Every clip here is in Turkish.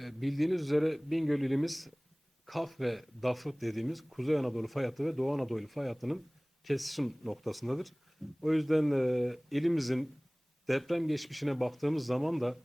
E, Bildiğiniz üzere Bingöl ilimiz Kaf ve Dafı dediğimiz Kuzey Anadolu fay ve Doğu Anadolu fay kesişim noktasındadır. O yüzden e, ilimizin deprem geçmişine baktığımız zaman da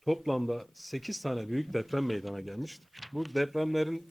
toplamda 8 tane büyük deprem meydana gelmiş. Bu depremlerin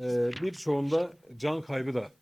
e, birçoğunda can kaybı da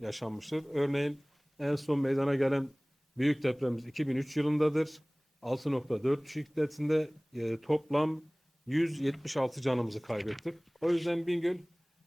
yaşanmıştır. Örneğin en son meydana gelen büyük depremimiz 2003 yılındadır. 6.4 şiddetinde e, toplam 176 canımızı kaybettik. O yüzden Bingöl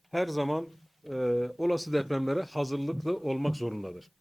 her zaman e, olası depremlere hazırlıklı olmak zorundadır.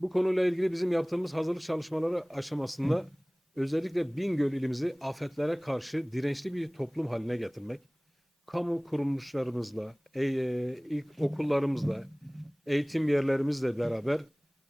Bu konuyla ilgili bizim yaptığımız hazırlık çalışmaları aşamasında özellikle Bingöl ilimizi afetlere karşı dirençli bir toplum haline getirmek, kamu kuruluşlarımızla, e, e, ilk okullarımızla, eğitim yerlerimizle beraber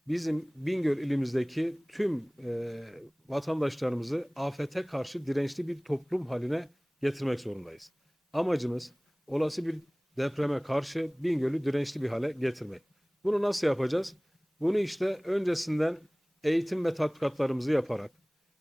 bizim Bingöl ilimizdeki tüm e, vatandaşlarımızı afete karşı dirençli bir toplum haline getirmek zorundayız. Amacımız olası bir depreme karşı Bingöl'ü dirençli bir hale getirmek. Bunu nasıl yapacağız? Bunu işte öncesinden eğitim ve tatbikatlarımızı yaparak,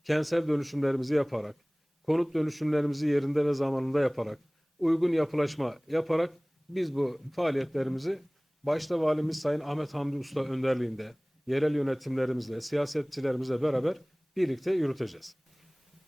kentsel dönüşümlerimizi yaparak, konut dönüşümlerimizi yerinde ve zamanında yaparak, uygun yapılaşma yaparak biz bu faaliyetlerimizi başta valimiz Sayın Ahmet Hamdi Usta önderliğinde, yerel yönetimlerimizle, siyasetçilerimizle beraber birlikte yürüteceğiz.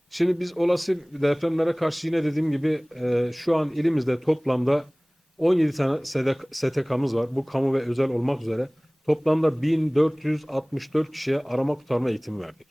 Şimdi biz olası depremlere karşı yine dediğim gibi e, şu an ilimizde toplamda 17 tane STK'mız var. Bu kamu ve özel olmak üzere. Toplamda 1464 kişiye arama kurtarma eğitimi verdik.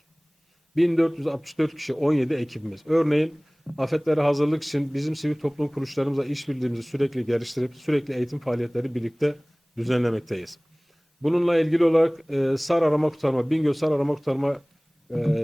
1464 kişi 17 ekibimiz. Örneğin afetlere hazırlık için bizim sivil toplum kuruluşlarımızla işbirliğimizi sürekli geliştirip sürekli eğitim faaliyetleri birlikte düzenlemekteyiz. Bununla ilgili olarak e, SAR Arama Kurtarma, Bingöl SAR Arama Kurtarma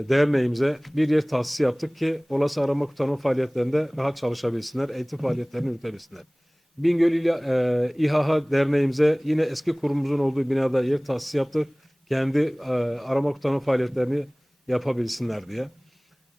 Derneğimize bir yer tahsisi yaptık ki olası arama kurtarma faaliyetlerinde rahat çalışabilsinler, eğitim faaliyetlerini yürütebilsinler. Bingöl İl e, İHA Derneğimize yine eski kurumumuzun olduğu binada yer tahsisi yaptık. Kendi e, arama kurtarma faaliyetlerini yapabilsinler diye.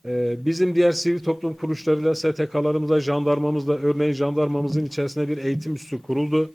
E, bizim diğer sivil toplum kuruluşlarıyla, STK'larımızla, jandarmamızla, örneğin jandarmamızın içerisinde bir eğitim üssü kuruldu.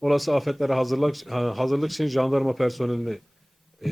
Olası afetlere hazırlık, hazırlık için jandarma personelini e,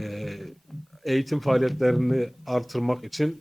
eğitim faaliyetlerini artırmak için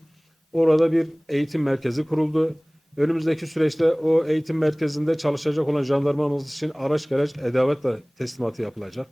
orada bir eğitim merkezi kuruldu. Önümüzdeki süreçte o eğitim merkezinde çalışacak olan jandarmamız için araç gereç edavet de teslimatı yapılacak.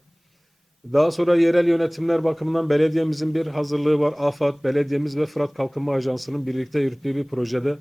Daha sonra yerel yönetimler bakımından belediyemizin bir hazırlığı var. AFAD, belediyemiz ve Fırat Kalkınma Ajansı'nın birlikte yürüttüğü bir projede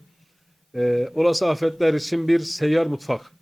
e, olası afetler için bir seyyar mutfak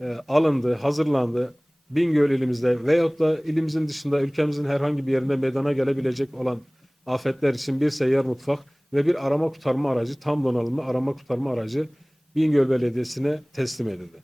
e, alındı, hazırlandı. Bingöl ilimizde veyahut da ilimizin dışında ülkemizin herhangi bir yerinde meydana gelebilecek olan afetler için bir seyyar mutfak ve bir arama kurtarma aracı, tam donanımlı arama kurtarma aracı Bingöl Belediyesi'ne teslim edildi.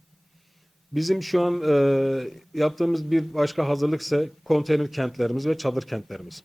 Bizim şu an e, yaptığımız bir başka hazırlık ise konteyner kentlerimiz ve çadır kentlerimiz.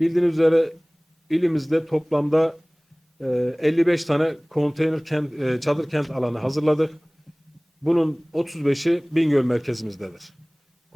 Bildiğiniz üzere ilimizde toplamda e, 55 tane konteyner kent, e, çadır kent alanı hazırladık. Bunun 35'i Bingöl merkezimizdedir.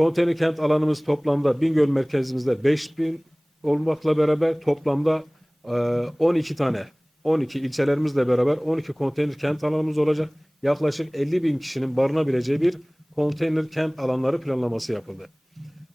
Konteyner kent alanımız toplamda Bingöl merkezimizde 5000 olmakla beraber toplamda e, 12 tane 12 ilçelerimizle beraber 12 konteyner kent alanımız olacak. Yaklaşık 50 bin kişinin barınabileceği bir konteyner kent alanları planlaması yapıldı.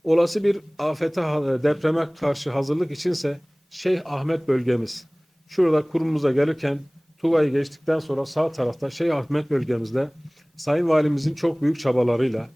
Olası bir afete depreme karşı hazırlık içinse Şeyh Ahmet bölgemiz. Şurada kurumumuza gelirken Tugay'ı geçtikten sonra sağ tarafta Şeyh Ahmet bölgemizde Sayın Valimizin çok büyük çabalarıyla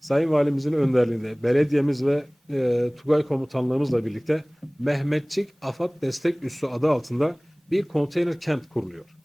Sayın Valimizin önderliğinde belediyemiz ve e, Tugay Komutanlığımızla birlikte Mehmetçik Afat Destek Üssü adı altında bir konteyner kent kuruluyor.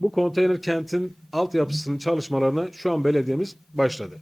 Bu konteyner kentin altyapısının çalışmalarına şu an belediyemiz başladı.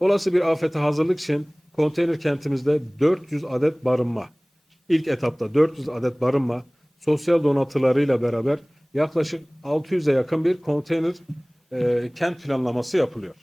Olası bir afete hazırlık için konteyner kentimizde 400 adet barınma, ilk etapta 400 adet barınma, sosyal donatılarıyla beraber yaklaşık 600'e yakın bir konteyner e, kent planlaması yapılıyor.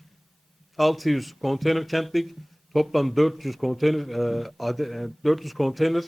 600 konteyner kentlik toplam 400 konteyner e, ade, e, 400 konteyner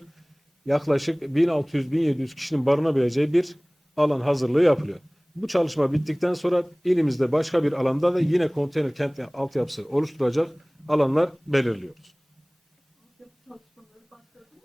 yaklaşık 1600-1700 kişinin barınabileceği bir alan hazırlığı yapılıyor. Bu çalışma bittikten sonra ilimizde başka bir alanda da yine konteyner kent altyapısı oluşturacak alanlar belirliyoruz.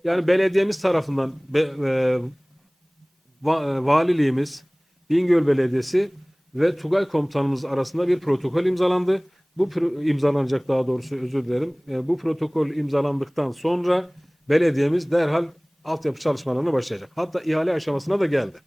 Yani belediyemiz tarafından be, e, va, e, valiliğimiz, Bingöl Belediyesi ve Tugay Komutanımız arasında bir protokol imzalandı. Bu imzalanacak daha doğrusu özür dilerim. E, bu protokol imzalandıktan sonra belediyemiz derhal altyapı çalışmalarına başlayacak. Hatta ihale aşamasına da geldi.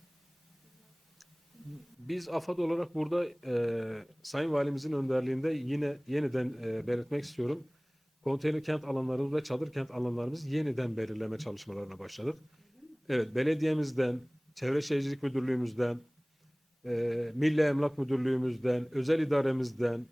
Biz AFAD olarak burada e, Sayın Valimizin önderliğinde yine yeniden e, belirtmek istiyorum. Konteyner kent alanlarımız ve çadır kent alanlarımız yeniden belirleme çalışmalarına başladık. Evet, belediyemizden, Çevre Şehircilik Müdürlüğümüzden, e, Milli Emlak Müdürlüğümüzden, özel idaremizden,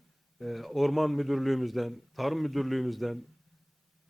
Orman Müdürlüğümüzden, Tarım Müdürlüğümüzden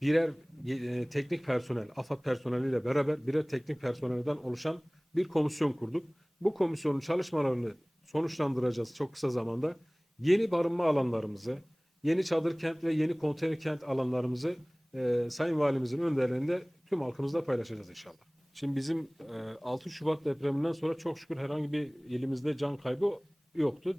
birer e, teknik personel, AFAD personeliyle beraber birer teknik personelden oluşan bir komisyon kurduk. Bu komisyonun çalışmalarını sonuçlandıracağız çok kısa zamanda. Yeni barınma alanlarımızı, yeni çadır kent ve yeni konteyner kent alanlarımızı e, Sayın Valimizin önderliğinde tüm halkımızla paylaşacağız inşallah. Şimdi bizim e, 6 Şubat depreminden sonra çok şükür herhangi bir ilimizde can kaybı yoktu.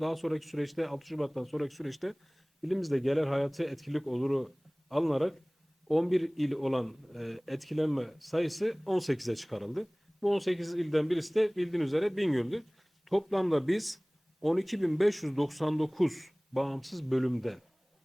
Daha sonraki süreçte 6 Şubat'tan sonraki süreçte ilimizde gelir hayatı etkilik oluru alınarak 11 il olan e, etkilenme sayısı 18'e çıkarıldı. Bu 18 ilden birisi de bildiğiniz üzere Bingöl'dü. Toplamda biz 12.599 bağımsız bölümden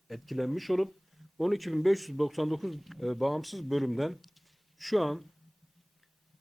etkilenmiş olup 12.599 e, bağımsız bölümden şu an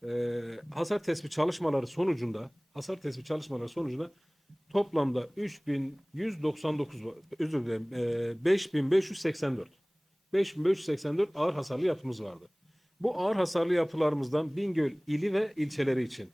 e, hasar tespit çalışmaları sonucunda hasar tespit çalışmaları sonucunda toplamda 3199 var. özür dilerim e, 5584 5584 ağır hasarlı yapımız vardı. Bu ağır hasarlı yapılarımızdan Bingöl ili ve ilçeleri için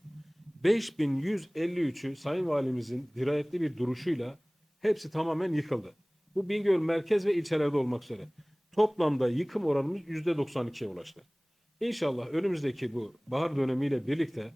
5153'ü Sayın Valimizin dirayetli bir duruşuyla hepsi tamamen yıkıldı. Bu Bingöl merkez ve ilçelerde olmak üzere. Toplamda yıkım oranımız %92'ye ulaştı. İnşallah önümüzdeki bu bahar dönemiyle birlikte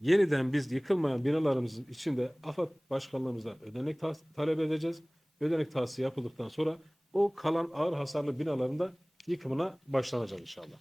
yeniden biz yıkılmayan binalarımızın içinde AFAD Başkanlığımızdan ödenek ta- talep edeceğiz. Ödenek tahsisi yapıldıktan sonra o kalan ağır hasarlı binaların da yıkımına başlanacak inşallah.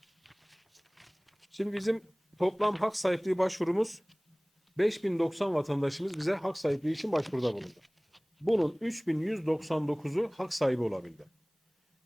Şimdi bizim toplam hak sahipliği başvurumuz 5090 vatandaşımız bize hak sahipliği için başvuruda bulundu. Bunun 3199'u hak sahibi olabildi.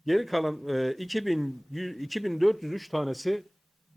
Geri kalan e, 2000, 2403 tanesi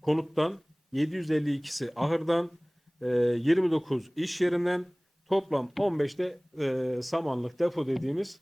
konuttan, 752'si ahırdan, 29 iş yerinden, toplam 15'te e, samanlık depo dediğimiz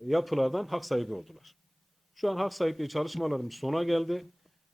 yapılardan hak sahibi oldular. Şu an hak sahipliği çalışmalarımız sona geldi.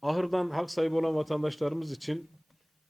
Ahırdan hak sahibi olan vatandaşlarımız için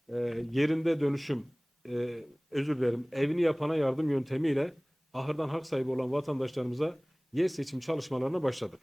e, yerinde dönüşüm, e, özür dilerim, evini yapana yardım yöntemiyle ahırdan hak sahibi olan vatandaşlarımıza yer seçim çalışmalarına başladık.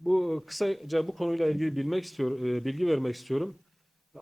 Bu kısaca bu konuyla ilgili bilmek istiyorum, e, bilgi vermek istiyorum.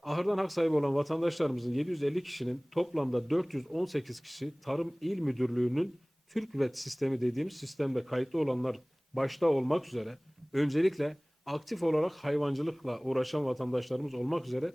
Ahırdan hak sahibi olan vatandaşlarımızın 750 kişinin toplamda 418 kişi Tarım İl Müdürlüğü'nün TÜRKVET sistemi dediğimiz sistemde kayıtlı olanlar başta olmak üzere öncelikle aktif olarak hayvancılıkla uğraşan vatandaşlarımız olmak üzere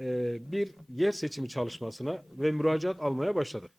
e, bir yer seçimi çalışmasına ve müracaat almaya başladık.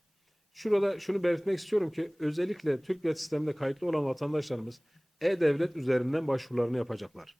Şurada şunu belirtmek istiyorum ki özellikle TÜRKVET sisteminde kayıtlı olan vatandaşlarımız e-devlet üzerinden başvurularını yapacaklar.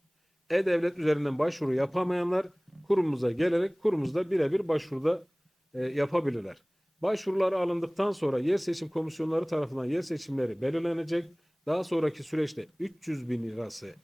E-devlet üzerinden başvuru yapamayanlar kurumumuza gelerek kurumumuzda birebir başvuruda e, yapabilirler. Başvuruları alındıktan sonra yer seçim komisyonları tarafından yer seçimleri belirlenecek. Daha sonraki süreçte 300 bin lirası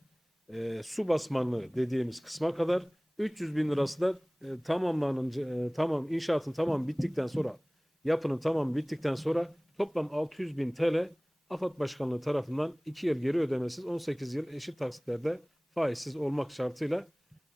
e, su basmanlığı dediğimiz kısma kadar 300 bin lirası da e, tamamlanınca e, tamam inşaatın tamam bittikten sonra yapının tamam bittikten sonra toplam 600 bin TL AFAD Başkanlığı tarafından 2 yıl geri ödemesiz 18 yıl eşit taksitlerde faizsiz olmak şartıyla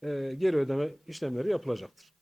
e, geri ödeme işlemleri yapılacaktır.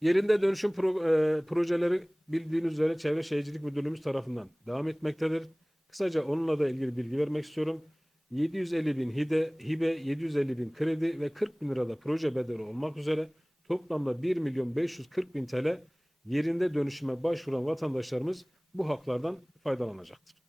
Yerinde dönüşüm pro, e, projeleri bildiğiniz üzere Çevre Şehircilik Müdürlüğümüz tarafından devam etmektedir. Kısaca onunla da ilgili bilgi vermek istiyorum. 750 bin hide, hibe, 750 bin kredi ve 40 bin lirada proje bedeli olmak üzere toplamda 1 milyon 540 bin TL yerinde dönüşüme başvuran vatandaşlarımız bu haklardan faydalanacaktır.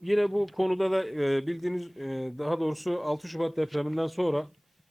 Yine bu konuda da e, bildiğiniz e, daha doğrusu 6 Şubat depreminden sonra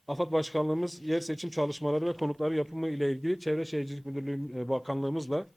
AFAD Başkanlığımız yer seçim çalışmaları ve konutları yapımı ile ilgili Çevre Şehircilik Müdürlüğü e, Bakanlığımızla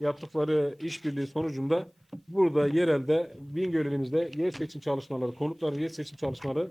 yaptıkları işbirliği sonucunda burada yerelde Bingöl ilimizde yer seçim çalışmaları, konutları yer seçim çalışmaları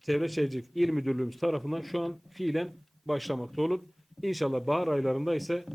Çevre Şehircilik İl Müdürlüğümüz tarafından şu an fiilen başlamakta olur. İnşallah bahar aylarında ise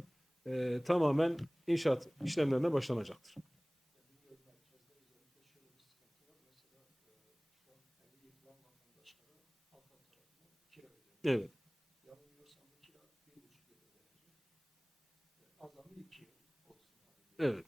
e, tamamen inşaat işlemlerine başlanacaktır. Evet. Evet.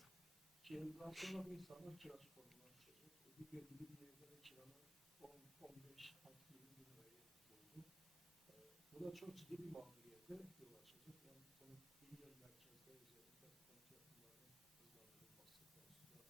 E, e, bu da çok ciddi bir mağduriyete yol açacak. Yani konut iyi yer merkezde özellikle konut yapımlarının hızlandırılması konusunda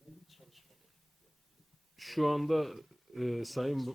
yani bir çalışmalar Şu anda e, Sayın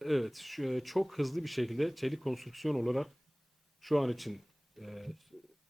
Evet, şu, e, çok hızlı bir şekilde çelik konstrüksiyon olarak şu an için e,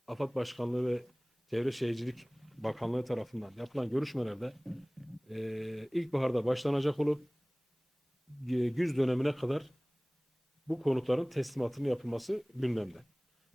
AFAD Başkanlığı ve Çevre Şehircilik Bakanlığı tarafından yapılan görüşmelerde e, ilkbaharda başlanacak olup e, güz dönemine kadar bu konutların teslimatının yapılması gündemde.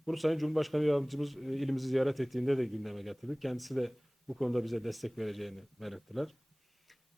Bunu Sayın Cumhurbaşkanı Yardımcımız e, ilimizi ziyaret ettiğinde de gündeme getirdik. Kendisi de bu konuda bize destek vereceğini belirttiler.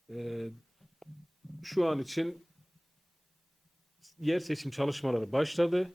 E, şu an için yer seçim çalışmaları başladı.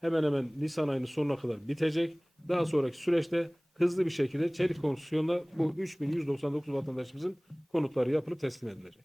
Hemen hemen Nisan ayının sonuna kadar bitecek. Daha sonraki süreçte hızlı bir şekilde çelik konstrüksiyonda bu 3199 vatandaşımızın konutları yapılıp teslim edilecek.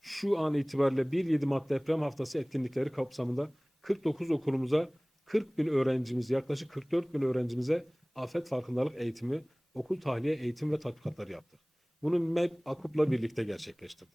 Şu an itibariyle 1-7 Mart deprem haftası etkinlikleri kapsamında 49 okulumuza 40 bin öğrencimiz, yaklaşık 44 bin öğrencimize afet farkındalık eğitimi, okul tahliye eğitim ve tatbikatları yaptık. Bunu MEP AKUP'la birlikte gerçekleştirdik.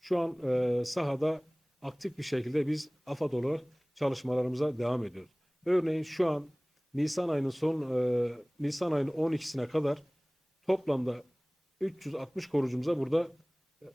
Şu an e, sahada aktif bir şekilde biz AFAD olarak çalışmalarımıza devam ediyoruz. Örneğin şu an Nisan ayının son e, Nisan ayının 12'sine kadar toplamda 360 korucumuza burada e,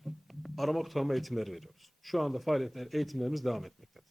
arama kurtarma eğitimleri veriyoruz. Şu anda faaliyetler, eğitimlerimiz devam etmektedir.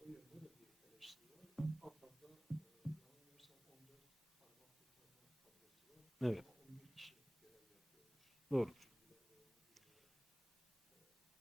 O yönde de bir eleştiri var. AFAD'da e, yanılmıyorsam 14 parmak kurtarma kadrosu var. Evet, Ama 11 kişi görev yapıyormuş. doğru.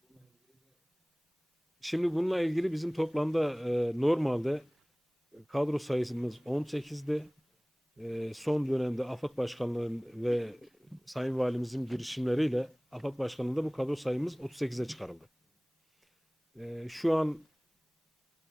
Buna ilgili de Şimdi bununla ilgili bizim toplamda e, normalde kadro sayısımız 18'di. E, son dönemde AFAD Başkanlığı'nın ve Sayın Valimizin girişimleriyle AFAD Başkanlığı'nda bu kadro sayımız 38'e çıkarıldı. E, şu an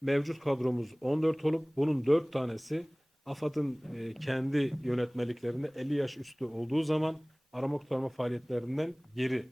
mevcut kadromuz 14 olup bunun 4 tanesi AFAD'ın e, kendi yönetmeliklerinde 50 yaş üstü olduğu zaman arama kurtarma faaliyetlerinden geri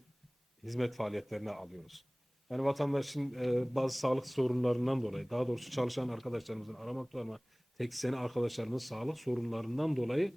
hizmet faaliyetlerine alıyoruz. Yani vatandaşın e, bazı sağlık sorunlarından dolayı, daha doğrusu çalışan arkadaşlarımızın arama kurtarma teknisyeni arkadaşlarımızın sağlık sorunlarından dolayı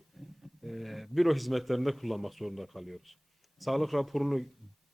e, büro hizmetlerinde kullanmak zorunda kalıyoruz. Sağlık raporunu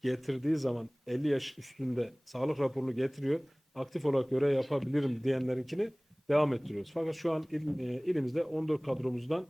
getirdiği zaman 50 yaş üstünde sağlık raporunu getiriyor. Aktif olarak görev yapabilirim diyenlerinkini devam ettiriyoruz. Fakat şu an il- e, ilimizde 14 kadromuzdan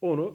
onu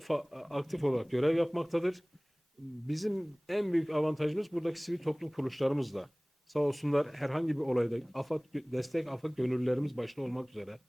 aktif olarak görev yapmaktadır. Bizim en büyük avantajımız buradaki sivil toplum kuruluşlarımızla. Sağ olsunlar herhangi bir olayda AFAD, destek AFAD gönüllülerimiz başta olmak üzere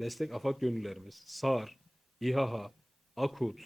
destek AFAD gönüllülerimiz, SAR, İHA, AKUT,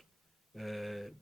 eee,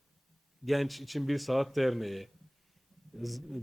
Genç İçin Bir Saat Derneği,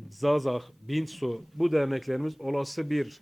Zazak, Binsu bu derneklerimiz olası bir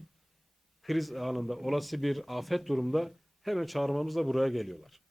kriz anında, olası bir afet durumda hemen çağırmamızla buraya geliyorlar.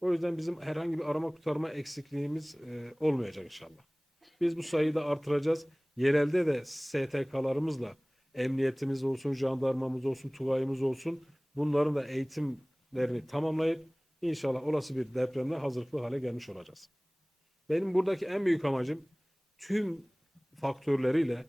O yüzden bizim herhangi bir arama kurtarma eksikliğimiz e, olmayacak inşallah. Biz bu sayıyı da artıracağız. Yerelde de STK'larımızla emniyetimiz olsun, jandarmamız olsun, tugayımız olsun bunların da eğitimlerini tamamlayıp inşallah olası bir depremde hazırlıklı hale gelmiş olacağız. Benim buradaki en büyük amacım tüm faktörleriyle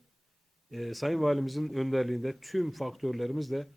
e, Sayın Valimizin önderliğinde tüm faktörlerimizle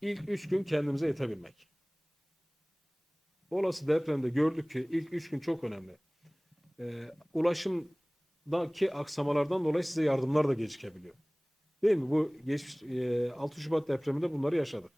ilk üç gün kendimize yetebilmek. Olası depremde gördük ki ilk üç gün çok önemli. E, ulaşımdaki aksamalardan dolayı size yardımlar da gecikebiliyor. Değil mi? Bu geçmiş e, 6 Şubat depreminde bunları yaşadık.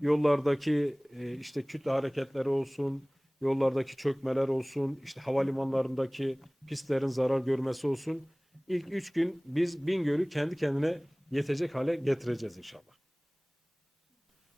Yollardaki e, işte kütle hareketleri olsun, yollardaki çökmeler olsun, işte havalimanlarındaki pistlerin zarar görmesi olsun. İlk üç gün biz Bingöl'ü kendi kendine yetecek hale getireceğiz inşallah.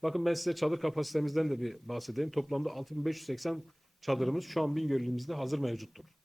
Bakın ben size çadır kapasitemizden de bir bahsedeyim. Toplamda 6580 çadırımız şu an Bingöl ilimizde hazır mevcuttur.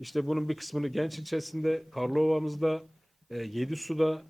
İşte bunun bir kısmını Genç ilçesinde, Karlova'mızda, e, Yedisu'da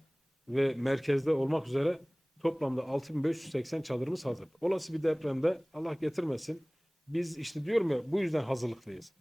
ve merkezde olmak üzere toplamda 6580 çadırımız hazır. Olası bir depremde Allah getirmesin. Biz işte diyorum ya bu yüzden hazırlıklıyız.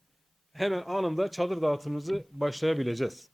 Hemen anında çadır dağıtımımızı başlayabileceğiz.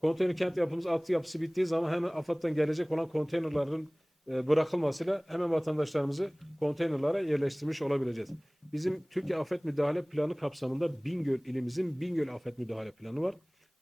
Konteyner kent yapımız altı yapısı bittiği zaman hemen AFAD'dan gelecek olan konteynerların bırakılmasıyla hemen vatandaşlarımızı konteynerlara yerleştirmiş olabileceğiz. Bizim Türkiye Afet Müdahale Planı kapsamında Bingöl ilimizin Bingöl Afet Müdahale Planı var.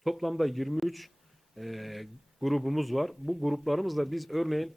Toplamda 23 e, grubumuz var. Bu gruplarımızla biz örneğin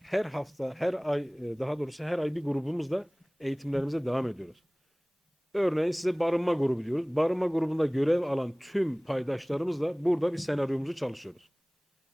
her hafta, her ay, e, daha doğrusu her ay bir grubumuzla eğitimlerimize devam ediyoruz. Örneğin size barınma grubu diyoruz. Barınma grubunda görev alan tüm paydaşlarımızla burada bir senaryomuzu çalışıyoruz.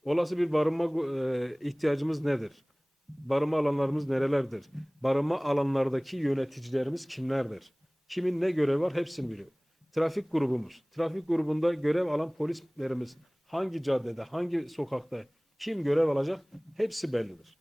Olası bir barınma e, ihtiyacımız nedir? Barınma alanlarımız nerelerdir? Barınma alanlardaki yöneticilerimiz kimlerdir? Kimin ne görevi var hepsini biliyor. trafik grubumuz. Trafik grubunda görev alan polislerimiz hangi caddede, hangi sokakta kim görev alacak hepsi bellidir.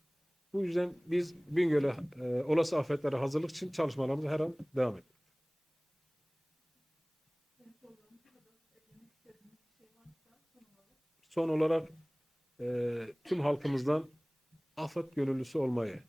Bu yüzden biz Bingöl'e e, olası afetlere hazırlık için çalışmalarımıza her an devam ediyoruz. Son olarak e, tüm halkımızdan afet gönüllüsü olmayı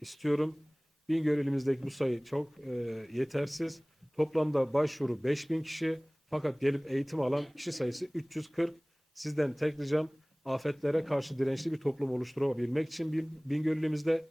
istiyorum. Bingöl ilimizdeki bu sayı çok e, yetersiz. Toplamda başvuru 5000 kişi fakat gelip eğitim alan kişi sayısı 340. Sizden tek ricam afetlere karşı dirençli bir toplum oluşturabilmek için Bin- Bingöl ilimizde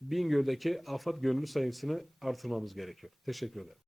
Bingöl'deki afet gönüllü sayısını artırmamız gerekiyor. Teşekkür ederim.